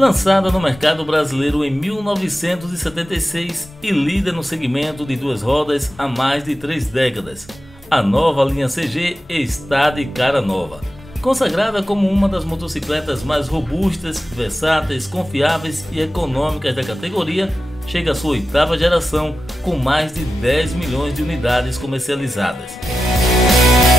Lançada no mercado brasileiro em 1976 e líder no segmento de duas rodas há mais de três décadas, a nova linha CG está de cara nova. Consagrada como uma das motocicletas mais robustas, versáteis, confiáveis e econômicas da categoria, chega à sua oitava geração com mais de 10 milhões de unidades comercializadas.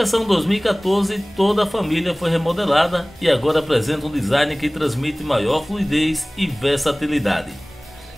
Versão 2014, toda a família foi remodelada e agora apresenta um design que transmite maior fluidez e versatilidade.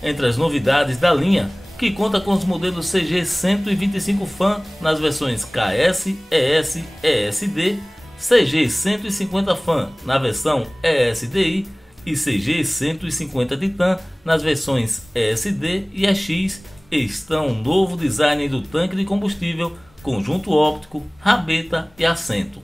Entre as novidades da linha, que conta com os modelos CG 125 Fan nas versões KS, ES, ESD, CG 150 Fan na versão ESDI e CG 150 Titan nas versões ESD e EX estão um novo design do tanque de combustível, conjunto óptico, rabeta e assento.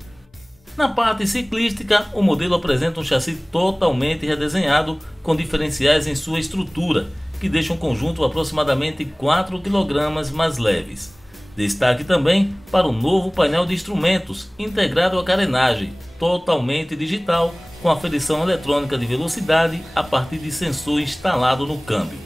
Na parte ciclística, o modelo apresenta um chassi totalmente redesenhado com diferenciais em sua estrutura que deixa um conjunto aproximadamente 4 kg mais leves. Destaque também para o novo painel de instrumentos integrado à carenagem, totalmente digital, com aferição eletrônica de velocidade a partir de sensor instalado no câmbio.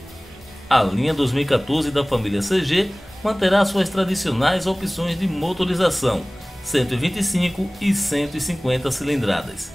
A linha 2014 da família CG manterá suas tradicionais opções de motorização, 125 e 150 cilindradas.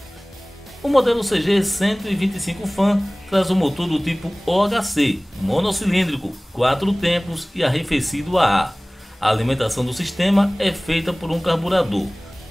O modelo CG 125 Fan traz um motor do tipo OHC, monocilíndrico, 4 tempos e arrefecido a ar. A alimentação do sistema é feita por um carburador.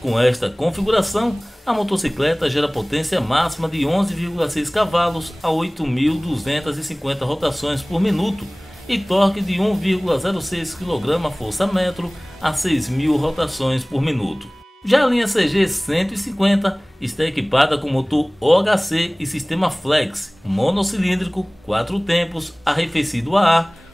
Com esta configuração, a motocicleta gera potência máxima de 11,6 cavalos a 8.250 rotações por minuto e torque de 1,06 kgfm a 6.000 rotações por minuto. Já a linha CG 150 está equipada com motor OHC e sistema Flex, monocilíndrico, 4 tempos, arrefecido a ar,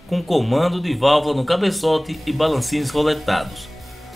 com comando de válvula no cabeçote e balancins roletados.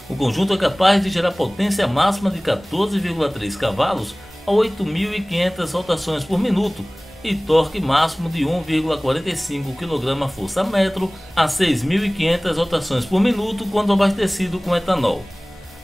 O conjunto é capaz de gerar potência máxima de 14,3 cavalos a 8.500 rotações por minuto e torque máximo de 1,45 kgfm a 6.500 rotações por minuto quando abastecido com etanol.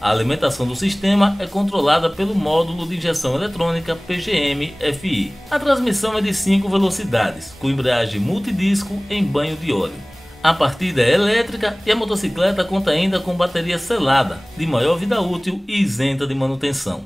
A alimentação do sistema é controlada pelo módulo de injeção eletrônica PGM-FI. A transmissão é de 5 velocidades, com embreagem multidisco em banho de óleo. A partida é elétrica e a motocicleta conta ainda com bateria selada, de maior vida útil e isenta de manutenção.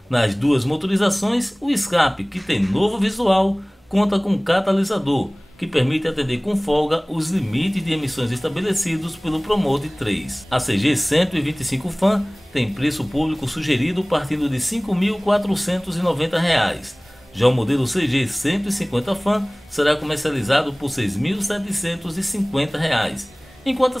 Nas duas motorizações, o escape, que tem novo visual, conta com catalisador, que permite atender com folga os limites de emissões estabelecidos pelo Promote 3. A CG 125 Fan tem preço público sugerido partindo de R$ 5.490. Já o modelo CG 150 Fan será comercializado por R$ 6.750, enquanto a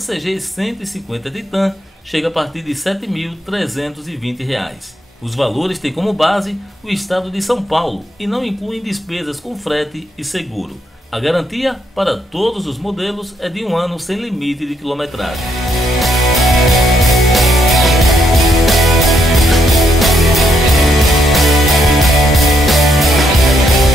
CG 150 Titan chega a partir de R$ 7.320. Os valores têm como base o estado de São Paulo e não incluem despesas com frete e seguro. A garantia para todos os modelos é de um ano sem limite de quilometragem.